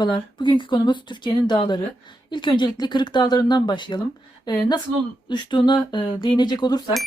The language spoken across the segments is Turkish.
Merhabalar. Bugünkü konumuz Türkiye'nin dağları. İlk öncelikle Kırık Dağları'ndan başlayalım. Ee, nasıl oluştuğuna e, değinecek olursak,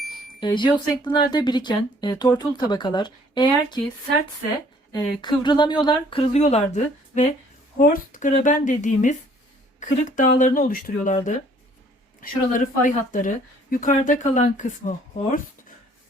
e, jeosenklinlerde biriken e, tortul tabakalar eğer ki sertse e, kıvrılamıyorlar, kırılıyorlardı ve Horst Graben dediğimiz kırık dağlarını oluşturuyorlardı. Şuraları fay hatları, yukarıda kalan kısmı Horst,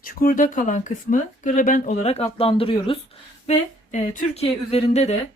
çukurda kalan kısmı Graben olarak adlandırıyoruz. Ve Türkiye üzerinde de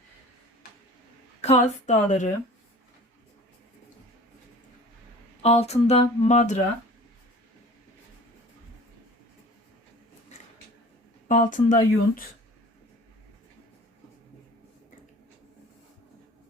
Kaz Dağları, altında Madra, altında Yunt,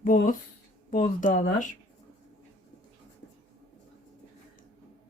Boz, Boz Dağlar,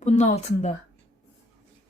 bunun altında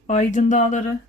Aydın Dağları,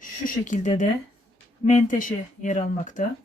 şu şekilde de Menteşe yer almakta.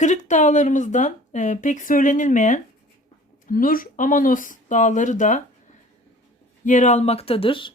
Kırık dağlarımızdan e, pek söylenilmeyen Nur Amanos dağları da yer almaktadır.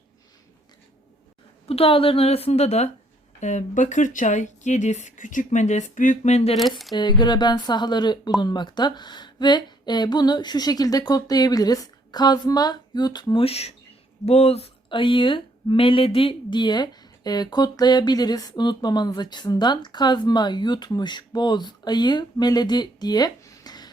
Bu dağların arasında da e, Bakırçay, Gediz, Küçük Menderes, Büyük Menderes e, graben sahaları bulunmakta. Ve e, bunu şu şekilde kodlayabiliriz. Kazma, yutmuş, boz, ayı, meledi diye e, kodlayabiliriz unutmamanız açısından. Kazma, yutmuş, boz, ayı, meledi diye.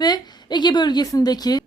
Ve Ege bölgesindeki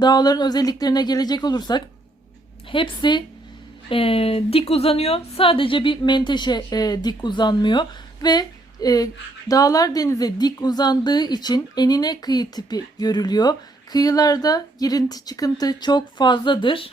dağların özelliklerine gelecek olursak hepsi e, dik uzanıyor. Sadece bir menteşe e, dik uzanmıyor. Ve e, dağlar denize dik uzandığı için enine kıyı tipi görülüyor. Kıyılarda girinti çıkıntı çok fazladır.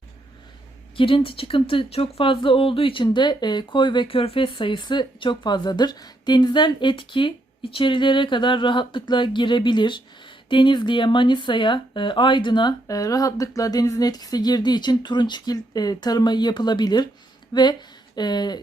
Girinti çıkıntı çok fazla olduğu için de e, koy ve körfez sayısı çok fazladır. Denizel etki içerilere kadar rahatlıkla girebilir. Denizli'ye, Manisa'ya, e, Aydın'a e, rahatlıkla denizin etkisi girdiği için turunçgil e, tarımı yapılabilir ve e,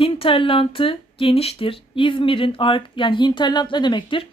hinterlantı geniştir. İzmir'in yani hinterland ne demektir?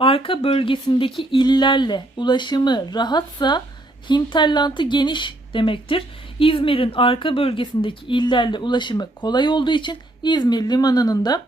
Arka bölgesindeki illerle ulaşımı rahatsa hinterlantı geniş demektir. İzmir'in arka bölgesindeki illerle ulaşımı kolay olduğu için İzmir limanının da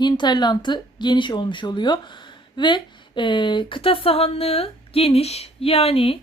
hinterlantı geniş olmuş oluyor. Ve e, kıta sahanlığı geniş yani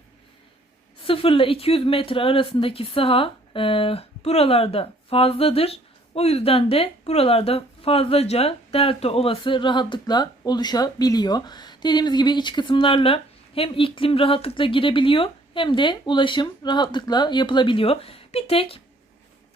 0 ile 200 metre arasındaki saha e, buralarda fazladır. O yüzden de buralarda fazlaca delta ovası rahatlıkla oluşabiliyor. Dediğimiz gibi iç kısımlarla hem iklim rahatlıkla girebiliyor hem de ulaşım rahatlıkla yapılabiliyor. Bir tek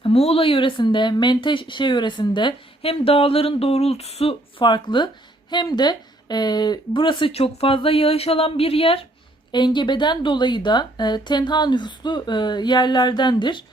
Muğla yöresinde, Menteşe yöresinde hem dağların doğrultusu farklı hem de e, burası çok fazla yağış alan bir yer. Engebeden dolayı da e, tenha nüfuslu e, yerlerdendir.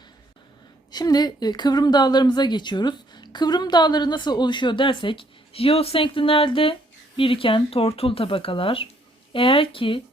Şimdi e, Kıvrım Dağlarımıza geçiyoruz. Kıvrım Dağları nasıl oluşuyor dersek, jeosenklinelde biriken tortul tabakalar eğer ki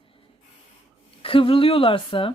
kıvrılıyorlarsa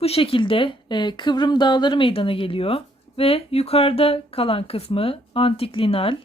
bu şekilde e, kıvrım dağları meydana geliyor ve yukarıda kalan kısmı antiklinal,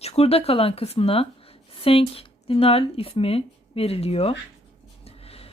çukurda kalan kısmına senklinal ismi veriliyor.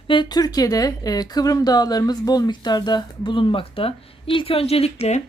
Ve Türkiye'de e, kıvrım dağlarımız bol miktarda bulunmakta. İlk öncelikle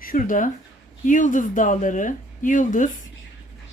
şurada Yıldız Dağları, Yıldız,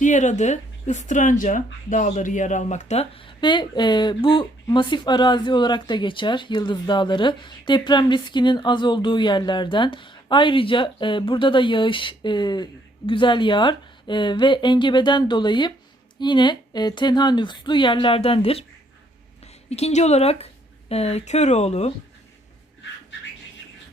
diğer adı Istranca Dağları yer almakta. Ve e, bu masif arazi olarak da geçer Yıldız Dağları. Deprem riskinin az olduğu yerlerden. Ayrıca e, burada da yağış e, güzel yağar e, ve engebeden dolayı yine e, tenha nüfuslu yerlerdendir. İkinci olarak e, Köroğlu,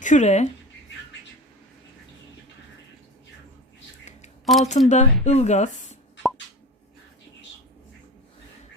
Küre, altında Ilgaz,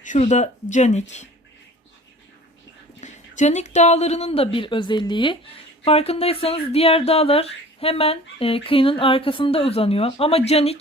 şurada Canik. Canik dağlarının da bir özelliği. Farkındaysanız diğer dağlar hemen e, kıyının arkasında uzanıyor. Ama Canik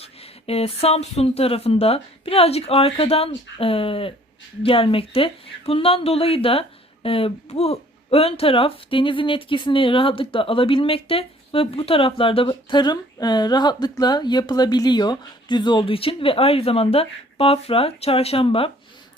e, Samsun tarafında birazcık arkadan e, gelmekte. Bundan dolayı da e, bu ön taraf denizin etkisini rahatlıkla alabilmekte ve bu taraflarda tarım e, rahatlıkla yapılabiliyor düz olduğu için ve aynı zamanda Bafra, Çarşamba,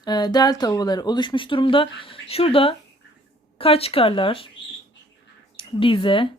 e, delta ovaları oluşmuş durumda. Şurada Kaçkarlar, Rize,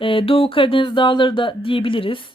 e, Doğu Karadeniz dağları da diyebiliriz.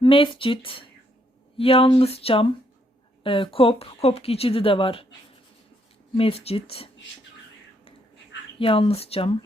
Mescit, Yalnız Çam, e, Kop, Kop geçidi de var. Mescit, Yalnız Çam,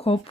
Kop.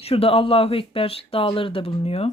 Şurada Allahu Ekber dağları da bulunuyor.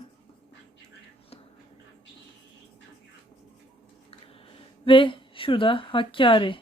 Ve şurada Hakkari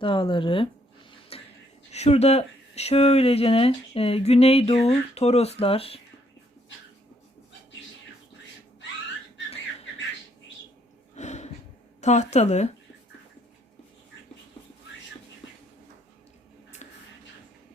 dağları. Şurada şöylecene e, Güneydoğu Toroslar. Tahtalı.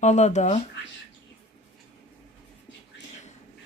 Alada.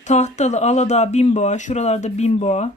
Tahtalı, Aladağ, Bimboğa. Şuralarda Bimboğa.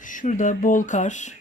Şurada Bolkar.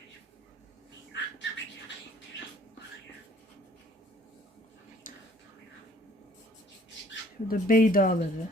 Şurada Bey Dağları.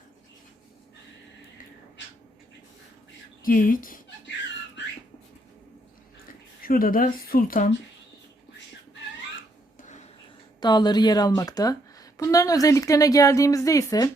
Geyik. Şurada da Sultan dağları yer almakta. Bunların özelliklerine geldiğimizde ise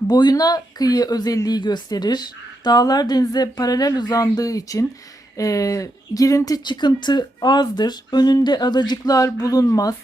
boyuna kıyı özelliği gösterir. Dağlar denize paralel uzandığı için e, girinti çıkıntı azdır. Önünde adacıklar bulunmaz.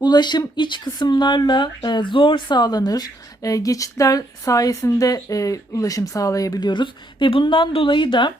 Ulaşım iç kısımlarla e, zor sağlanır. E, geçitler sayesinde e, ulaşım sağlayabiliyoruz. Ve bundan dolayı da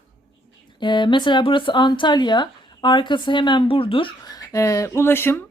e, mesela burası Antalya, arkası hemen Burdur. E, ulaşım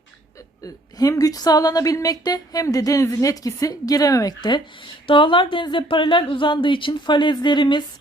hem güç sağlanabilmekte hem de denizin etkisi girememekte. Dağlar denize paralel uzandığı için falezlerimiz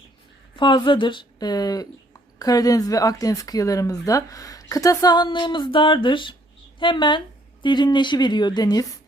fazladır. E, Karadeniz ve Akdeniz kıyılarımızda. Kıta sahanlığımız dardır. Hemen derinleşiveriyor deniz.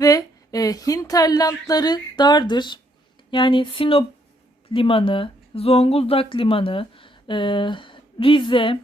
Ve e, hinterlandları dardır. Yani Sinop limanı, Zonguldak limanı, e, Rize,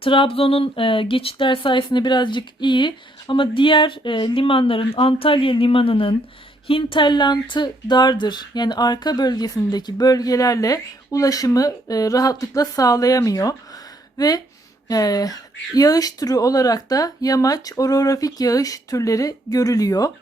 Trabzon'un e, geçitler sayesinde birazcık iyi ama diğer e, limanların Antalya limanının hinterlantı dardır. Yani arka bölgesindeki bölgelerle ulaşımı e, rahatlıkla sağlayamıyor ve e, yağış türü olarak da yamaç, orografik yağış türleri görülüyor.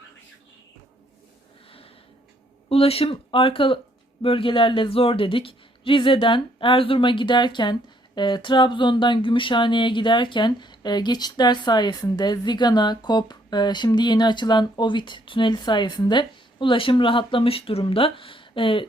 Ulaşım arka bölgelerle zor dedik. Rize'den Erzurum'a giderken, e, Trabzon'dan Gümüşhane'ye giderken e, geçitler sayesinde Zigana, Kop, e, şimdi yeni açılan Ovid tüneli sayesinde ulaşım rahatlamış durumda. E,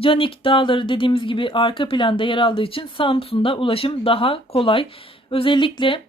Canik dağları dediğimiz gibi arka planda yer aldığı için Samsun'da ulaşım daha kolay. Özellikle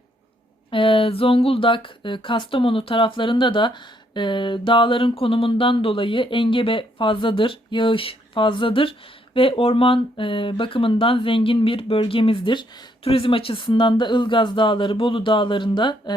e, Zonguldak, e, Kastamonu taraflarında da e, dağların konumundan dolayı engebe fazladır, yağış fazladır ve orman e, bakımından zengin bir bölgemizdir. Turizm açısından da Ilgaz Dağları, Bolu Dağları'nda e,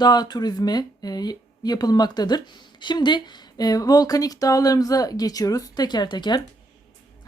dağ turizmi e, yapılmaktadır. Şimdi e, volkanik dağlarımıza geçiyoruz teker teker.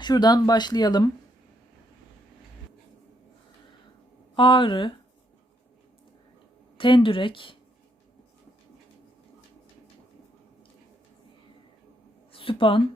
Şuradan başlayalım. Ağrı, Tendürek, Süpan,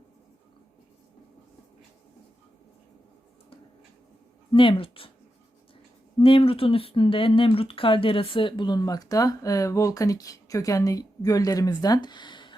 Nemrut. Nemrut'un üstünde Nemrut kalderası bulunmakta. Ee, volkanik kökenli göllerimizden.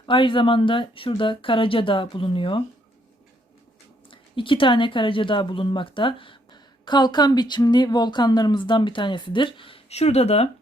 Aynı zamanda şurada Karacadağ bulunuyor. İki tane Karacadağ bulunmakta. Kalkan biçimli volkanlarımızdan bir tanesidir. Şurada da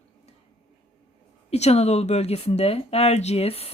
İç Anadolu bölgesinde Erciyes,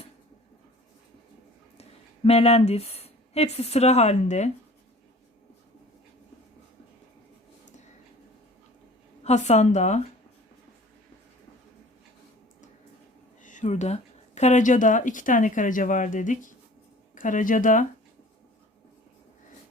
Melendis hepsi sıra halinde. Hasan Dağı. Şurada. Karacadağ. iki tane Karaca var dedik. Karacadağ.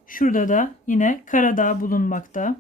Şurada da yine Karadağ bulunmakta.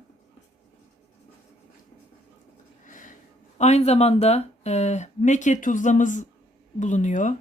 Aynı zamanda e, Mekke tuzlamız bulunuyor.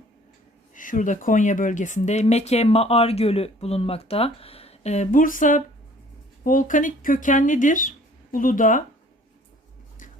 Şurada Konya bölgesinde. Mekke Maar Gölü bulunmakta. E, Bursa volkanik kökenlidir. Uludağ.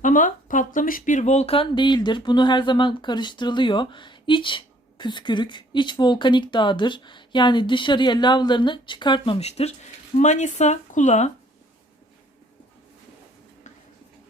Ama patlamış bir volkan değildir. Bunu her zaman karıştırılıyor. İç püskürük, iç volkanik dağdır. Yani dışarıya lavlarını çıkartmamıştır. Manisa Kula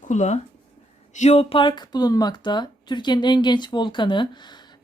Kula Jeopark bulunmakta. Türkiye'nin en genç volkanı.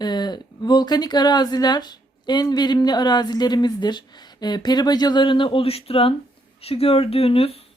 E, volkanik araziler en verimli arazilerimizdir. E, peribacalarını oluşturan şu gördüğünüz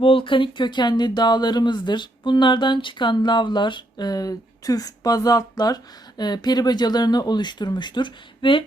volkanik kökenli dağlarımızdır. Bunlardan çıkan lavlar, e, tüf, bazaltlar e, peribacalarını oluşturmuştur ve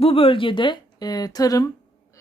bu bölgede e, tarım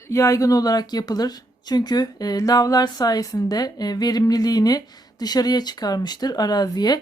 yaygın olarak yapılır. Çünkü e, lavlar sayesinde e, verimliliğini dışarıya çıkarmıştır araziye.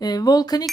E, volkanik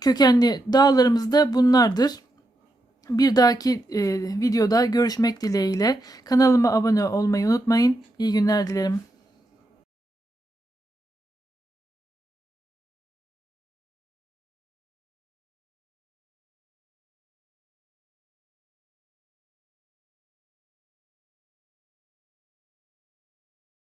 kökenli dağlarımız da bunlardır. Bir dahaki e, videoda görüşmek dileğiyle. Kanalıma abone olmayı unutmayın. İyi günler dilerim.